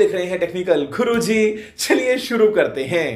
देख रहे हैं टेक्निकल गुरु जी चलिए शुरू करते हैं।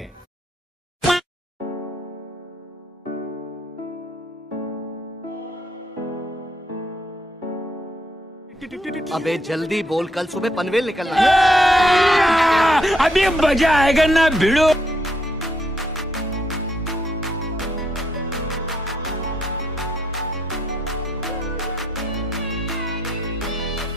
अबे जल्दी बोल कल सुबह पनवेल निकलना। है अभी मज़ा आएगा ना भिड़ो।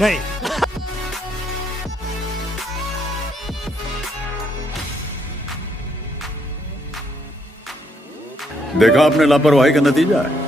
नहीं। देखा आपने लापरवाही का नतीजा है।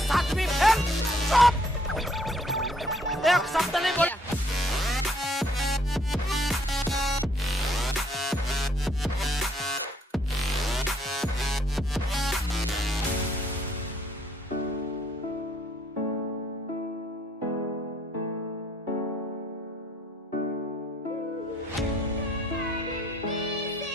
सातवीं फेल